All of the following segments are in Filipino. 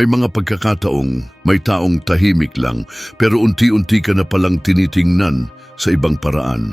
May mga pagkakataong may taong tahimik lang pero unti-unti ka na palang tinitingnan sa ibang paraan.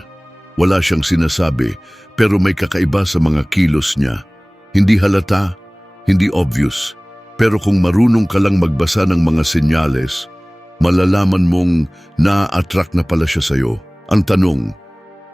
Wala siyang sinasabi pero may kakaiba sa mga kilos niya. Hindi halata, hindi obvious. Pero kung marunong ka lang magbasa ng mga senyales, malalaman mong na-attract na pala siya sa'yo. Ang tanong,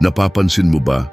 napapansin mo ba?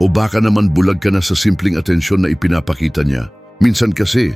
O baka naman bulag ka na sa simpleng atensyon na ipinapakita niya? Minsan kasi,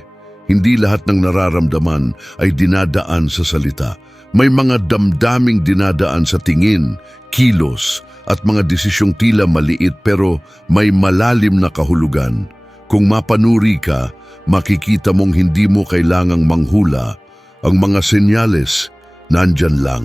hindi lahat ng nararamdaman ay dinadaan sa salita. May mga damdaming dinadaan sa tingin, kilos, at mga desisyong tila maliit pero may malalim na kahulugan. Kung mapanuri ka, makikita mong hindi mo kailangang manghula. Ang mga senyales, nandyan lang.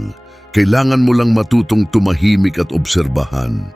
Kailangan mo lang matutong tumahimik at obserbahan.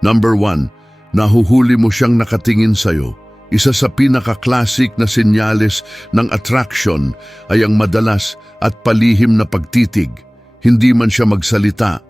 Number one, nahuhuli mo siyang nakatingin sa'yo. Isa sa pinaka-classic na senyales ng attraction ay ang madalas at palihim na pagtitig. Hindi man siya magsalita,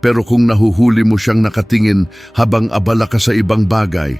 pero kung nahuhuli mo siyang nakatingin habang abala ka sa ibang bagay,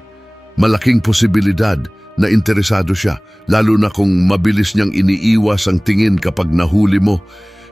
malaking posibilidad na interesado siya, lalo na kung mabilis niyang iniiwas ang tingin kapag nahuli mo.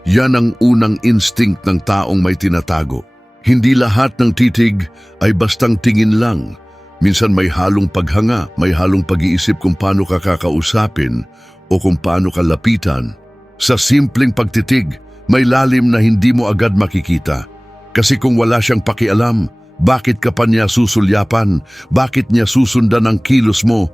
Yan ang unang instinct ng taong may tinatago. Hindi lahat ng titig ay bastang tingin lang. Minsan may halong paghanga, may halong pag-iisip kung paano ka kakausapin o kung paano ka lapitan. Sa simpleng pagtitig, may lalim na hindi mo agad makikita. Kasi kung wala siyang pakialam, bakit ka pa niya susulyapan? Bakit niya susundan ang kilos mo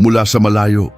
mula sa malayo?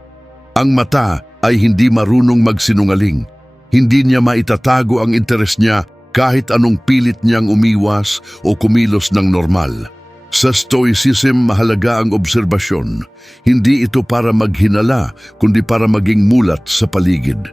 Ang mata ay hindi marunong magsinungaling. Hindi niya maitatago ang interes niya kahit anong pilit niyang umiwas o kumilos ng normal. Sa Stoicism, mahalaga ang obserbasyon. Hindi ito para maghinala, kundi para maging mulat sa paligid.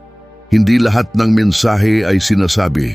Hindi lahat ng mensahe ay sinasabi.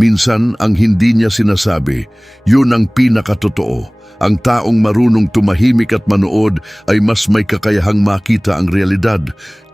Minsan, ang hindi niya sinasabi, yun ang pinakatotoo. Ang taong marunong tumahimik at manood ay mas may kakayahang makita ang realidad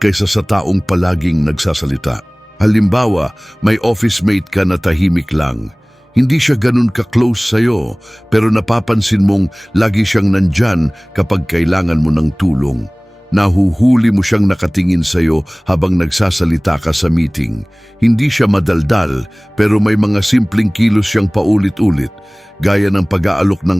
kaysa sa taong palaging nagsasalita. Halimbawa, may office mate ka na tahimik lang. Hindi siya ganun ka-close sa'yo, pero napapansin mong lagi siyang nandyan kapag kailangan mo ng tulong. Nahuhuli mo siyang nakatingin sa'yo habang nagsasalita ka sa meeting. Hindi siya madaldal, pero may mga simpleng kilos siyang paulit-ulit, gaya ng pag-aalok ng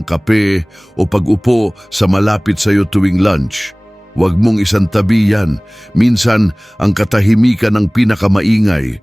kape o pag-upo sa malapit sa'yo tuwing lunch. Huwag mong isang tabi yan. Minsan, ang katahimikan ng pinakamaingay.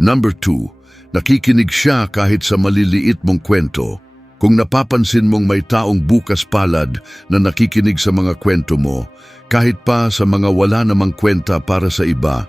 Number two, nakikinig siya kahit sa maliliit mong kwento. Kung napapansin mong may taong bukas palad na nakikinig sa mga kwento mo, kahit pa sa mga wala namang kwenta para sa iba,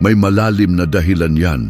may malalim na dahilan yan.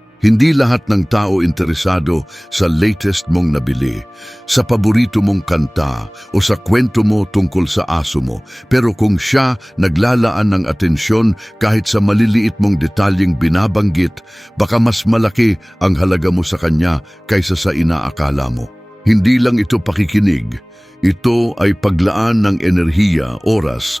Hindi lahat ng tao interesado sa latest mong nabili, sa paborito mong kanta o sa kwento mo tungkol sa aso mo. Pero kung siya naglalaan ng atensyon kahit sa maliliit mong detalyeng binabanggit, baka mas malaki ang halaga mo sa kanya kaysa sa inaakala mo. Hindi lang ito pakikinig, ito ay paglaan ng enerhiya, oras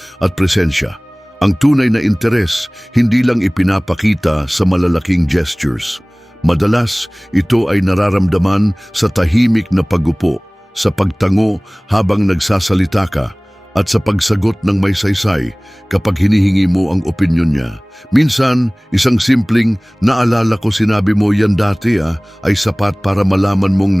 at presensya. Ang tunay na interes hindi lang ipinapakita sa malalaking gestures. Madalas, ito ay nararamdaman sa tahimik na pagupo, sa pagtango habang nagsasalita ka, at sa pagsagot ng may saysay kapag hinihingi mo ang opinyon niya. Minsan, isang simpleng naalala ko sinabi mo yan dati ah, ay sapat para malaman mong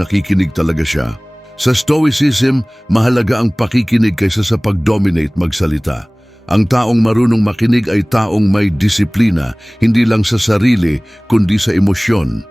nakikinig talaga siya. Sa Stoicism, mahalaga ang pakikinig kaysa sa pag-dominate magsalita. Ang taong marunong makinig ay taong may disiplina, hindi lang sa sarili, kundi sa emosyon.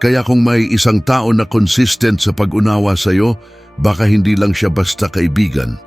Kaya kung may isang tao na consistent sa pag-unawa sa iyo, baka hindi lang siya basta kaibigan.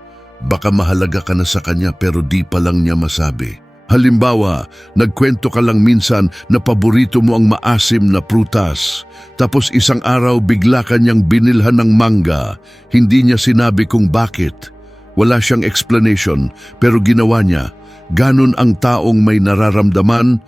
Baka mahalaga ka na sa kanya pero di pa lang niya masabi. Halimbawa, nagkwento ka lang minsan na paborito mo ang maasim na prutas. Tapos isang araw bigla kanyang binilhan ng mangga. Hindi niya sinabi kung bakit. Wala siyang explanation pero ginawa niya. Ganon ang taong may nararamdaman,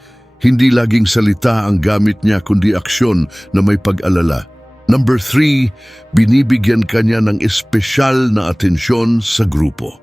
hindi laging salita ang gamit niya kundi aksyon na may pag-alala. Number three, binibigyan kanya ng espesyal na atensyon sa grupo.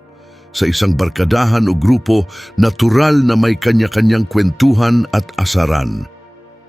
Sa isang barkadahan o grupo, natural na may kanya-kanyang kwentuhan at asaran.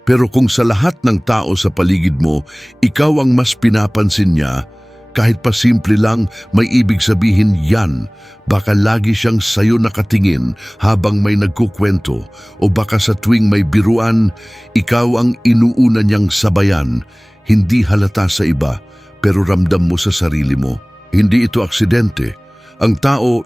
Pero kung sa lahat ng tao sa paligid mo, ikaw ang mas pinapansin niya, Kahit pa simple lang, may ibig sabihin yan. Baka lagi siyang sayo nakatingin habang may nagkukwento o baka sa tuwing may biruan, ikaw ang inuuna niyang sabayan. Hindi halata sa iba, pero ramdam mo sa sarili mo. Hindi ito aksidente. Ang tao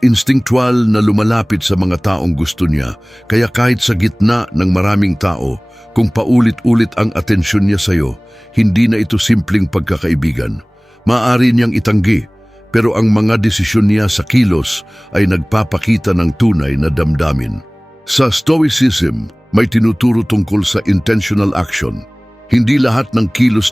instinctual na lumalapit sa mga taong gusto niya, kaya kahit sa gitna ng maraming tao, kung paulit-ulit ang atensyon niya sa'yo, hindi na ito simpleng pagkakaibigan. Maaari niyang itanggi, pero ang mga desisyon niya sa kilos ay nagpapakita ng tunay na damdamin. Sa Stoicism, may tinuturo tungkol sa intentional action. Hindi lahat ng kilos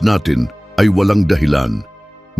natin ay walang dahilan.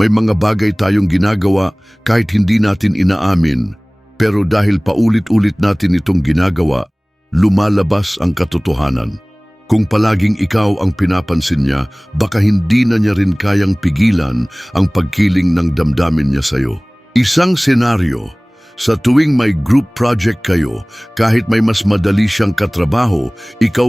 May mga bagay tayong ginagawa kahit hindi natin inaamin, pero dahil paulit-ulit natin itong ginagawa, lumalabas ang katotohanan. Kung palaging ikaw ang pinapansin niya, baka hindi na niya rin kayang pigilan ang pagkiling ng damdamin niya sa'yo. Isang senaryo, sa tuwing may group project kayo, kahit may mas madali siyang katrabaho, ikaw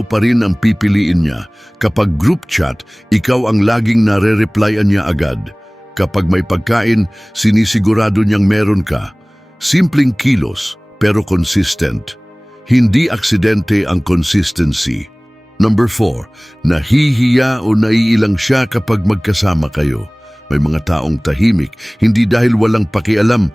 pa rin ang pipiliin niya. Kapag group chat, ikaw ang laging nare-replyan niya agad. Kapag may pagkain, sinisigurado niyang meron ka. Simpleng kilos, pero consistent. Hindi aksidente ang consistency. Number 4, nahihiya o naiilang siya kapag magkasama kayo. May mga taong tahimik, hindi dahil walang pakialam,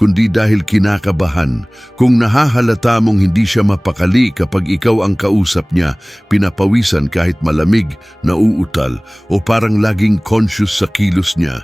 kundi dahil kinakabahan. Kung nahahalata mong hindi siya mapakali kapag ikaw ang kausap niya, pinapawisan kahit malamig, nauutal, o parang laging conscious sa kilos niya,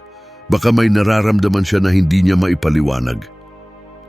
baka may nararamdaman siya na hindi niya maipaliwanag.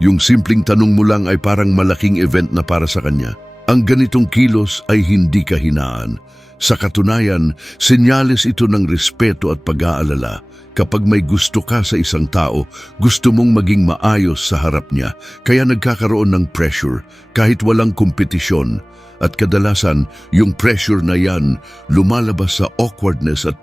Yung simpleng tanong mo lang ay parang malaking event na para sa kanya. Ang ganitong kilos ay hindi kahinaan. Sa katunayan, senyales ito ng respeto at pag-aalala. Kapag may gusto ka sa isang tao, gusto mong maging maayos sa harap niya, kaya nagkakaroon ng pressure kahit walang kompetisyon. At kadalasan, yung pressure na yan lumalabas sa awkwardness at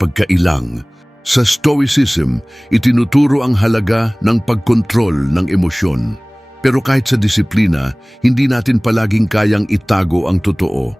pagkailang. Sa Stoicism, itinuturo ang halaga ng pagkontrol ng emosyon. Pero kahit sa disiplina, hindi natin palaging kayang itago ang totoo.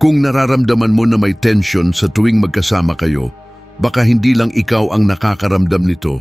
Kung nararamdaman mo na may tension sa tuwing magkasama kayo, baka hindi lang ikaw ang nakakaramdam nito.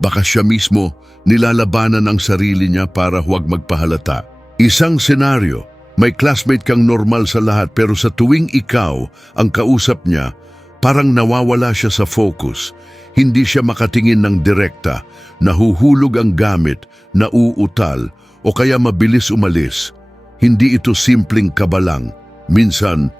Baka siya mismo nilalabanan ang sarili niya para huwag magpahalata. Isang senaryo, may classmate kang normal sa lahat pero sa tuwing ikaw ang kausap niya, parang nawawala siya sa focus. Hindi siya makatingin ng direkta, nahuhulog ang gamit, nauutal, o kaya mabilis umalis. Hindi ito simpleng kabalang. Minsan,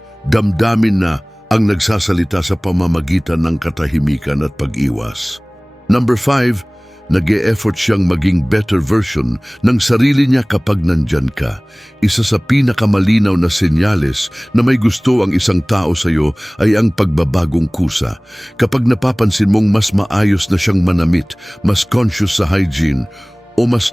damdamin na ang nagsasalita sa pamamagitan ng katahimikan at pag-iwas. Number 5, nag effort siyang maging better version ng sarili niya kapag nandyan ka. Isa sa pinakamalinaw na senyales na may gusto ang isang tao sa iyo ay ang pagbabagong kusa. Kapag napapansin mong mas maayos na siyang manamit, mas conscious sa hygiene, o mas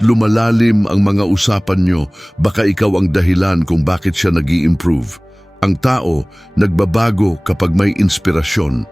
lumalalim ang mga usapan nyo, baka ikaw ang dahilan kung bakit siya nag improve Ang tao nagbabago kapag may inspirasyon.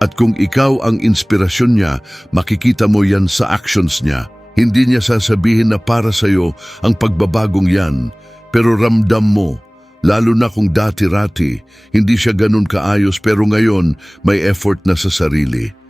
At kung ikaw ang inspirasyon niya, makikita mo yan sa actions niya. Hindi niya sasabihin na para sa'yo ang pagbabagong yan, pero ramdam mo, lalo na kung dati-rati, hindi siya ganun kaayos pero ngayon may effort na sa sarili.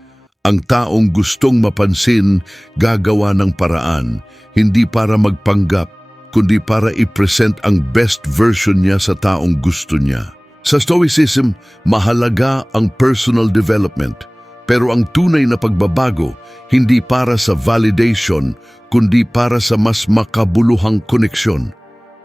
Ang taong gustong mapansin, gagawa ng paraan, hindi para magpanggap, kundi para i-present ang best version niya sa taong gusto niya. Sa Stoicism, mahalaga ang personal development, pero ang tunay na pagbabago hindi para sa validation, kundi para sa mas makabuluhang koneksyon.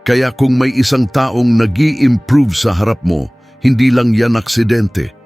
Kaya kung may isang taong nag improve sa harap mo, hindi lang yan aksidente.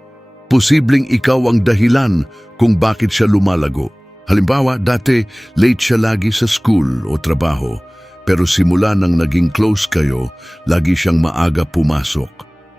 Posibleng ikaw ang dahilan kung bakit siya lumalago. Halimbawa, dati late siya lagi sa school o trabaho, pero simula nang naging close kayo, lagi siyang maaga pumasok.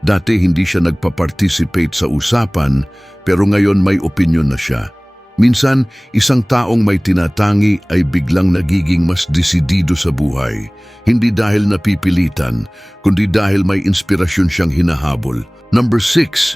Dati hindi siya nagpa-participate sa usapan, pero ngayon may opinion na siya. Minsan, isang taong may tinatangi ay biglang nagiging mas desidido sa buhay. Hindi dahil napipilitan, kundi dahil may inspirasyon siyang hinahabol. Number six,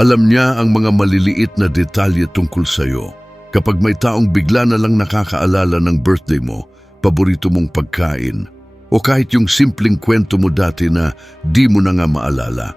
alam niya ang mga maliliit na detalye tungkol sa iyo. Kapag may taong bigla na lang nakakaalala ng birthday mo, paborito mong pagkain, o kahit yung simpleng kwento mo dati na di mo na nga maalala,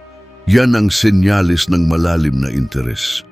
yan ang senyalis ng malalim na interes.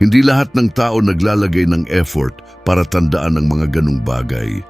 Hindi lahat ng tao naglalagay ng effort para tandaan ang mga ganong bagay.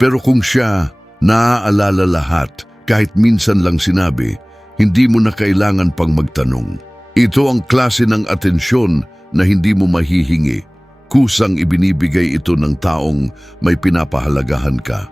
Pero kung siya naaalala lahat, kahit minsan lang sinabi, hindi mo na kailangan pang magtanong. Ito ang klase ng atensyon na hindi mo mahihingi. Kusang ibinibigay ito ng taong may pinapahalagahan ka.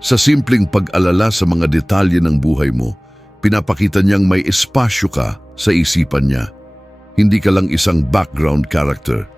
Sa simpleng pag-alala sa mga detalye ng buhay mo, pinapakita niyang may espasyo ka sa isipan niya. Hindi ka lang isang background character.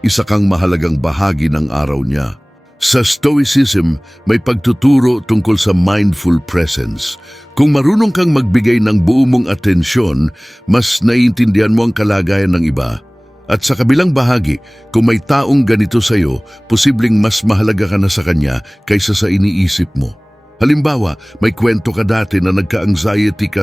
Isa kang mahalagang bahagi ng araw niya. Sa Stoicism, may pagtuturo tungkol sa mindful presence. Kung marunong kang magbigay ng buo mong atensyon, mas naiintindihan mo ang kalagayan ng iba. At sa kabilang bahagi, kung may taong ganito sa'yo, posibleng mas mahalaga ka na sa kanya kaysa sa iniisip mo. Halimbawa, may kwento ka dati na nagka-anxiety ka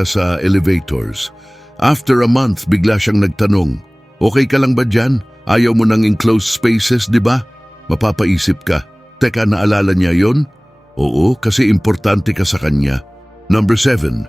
sa elevators. After a month, bigla siyang nagtanong, Okay ka lang ba dyan? Ayaw mo ng enclosed spaces, di ba? Mapapaisip ka, Teka, naalala niya yon? Oo, kasi importante ka sa kanya. Number seven,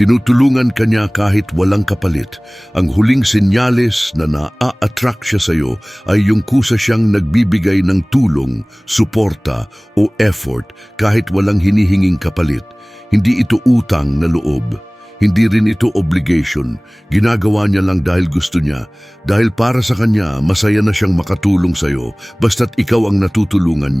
tinutulungan ka niya kahit walang kapalit. Ang huling senyales na naa-attract siya sa iyo ay yung kusa siyang nagbibigay ng tulong, suporta o effort kahit walang hinihinging kapalit. Hindi ito utang na loob. Hindi rin ito obligation. Ginagawa niya lang dahil gusto niya. Dahil para sa kanya, masaya na siyang makatulong sa iyo basta't ikaw ang natutulungan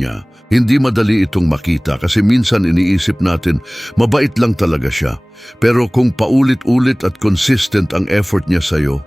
niya. Hindi madali itong makita kasi minsan iniisip natin, mabait lang talaga siya. Pero kung paulit-ulit at consistent ang effort niya sa iyo,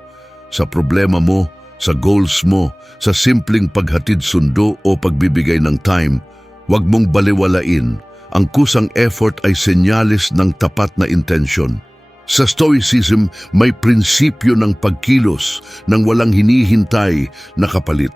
sa problema mo, sa goals mo, sa simpleng paghatid sundo o pagbibigay ng time, huwag mong baliwalain. Ang kusang effort ay senyalis ng tapat na intensyon. Sa Stoicism, may prinsipyo ng pagkilos ng walang hinihintay na kapalit.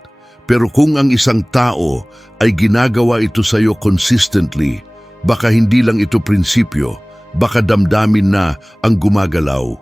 Pero kung ang isang tao ay ginagawa ito sa iyo consistently, baka hindi lang ito prinsipyo, baka damdamin na ang gumagalaw.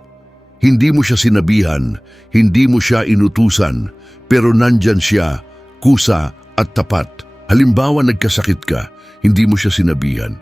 Hindi mo siya sinabihan, hindi mo siya inutusan, pero nandyan siya, kusa at tapat. Halimbawa nagkasakit ka, hindi mo siya sinabihan,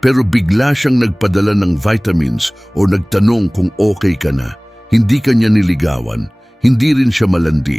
pero bigla siyang nagpadala ng vitamins o nagtanong kung okay ka na. Hindi ka niya niligawan, hindi rin siya malandi,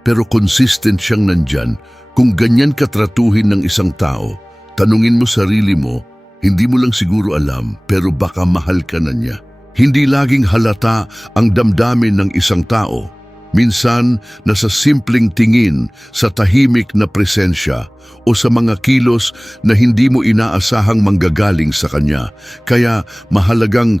pero consistent siyang nandyan. Kung ganyan katratuhin ng isang tao, tanungin mo sarili mo, hindi mo lang siguro alam, pero baka mahal ka na niya. Hindi laging halata ang damdamin ng isang tao. Minsan, nasa simpleng tingin, sa tahimik na presensya, o sa mga kilos na hindi mo inaasahang manggagaling sa kanya. Kaya mahalagang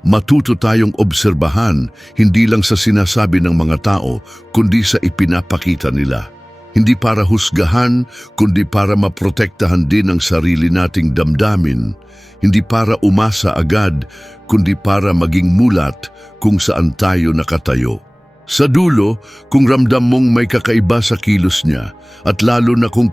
matuto tayong obserbahan, hindi lang sa sinasabi ng mga tao, kundi sa ipinapakita nila. Hindi para husgahan, kundi para maprotektahan din ang sarili nating damdamin. Hindi para umasa agad, kundi para maging mulat kung saan tayo nakatayo. Sa dulo, kung ramdam mong may kakaiba sa kilos niya at lalo na kung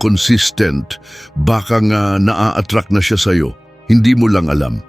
consistent, baka nga naa-attract na siya sa'yo. Hindi mo lang alam.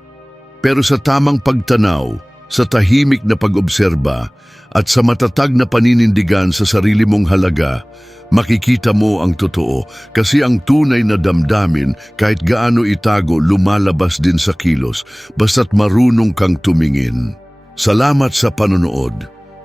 Pero sa tamang pagtanaw, sa tahimik na pag-obserba at sa matatag na paninindigan sa sarili mong halaga, makikita mo ang totoo kasi ang tunay na damdamin kahit gaano itago lumalabas din sa kilos basta't marunong kang tumingin. Salamat sa panonood.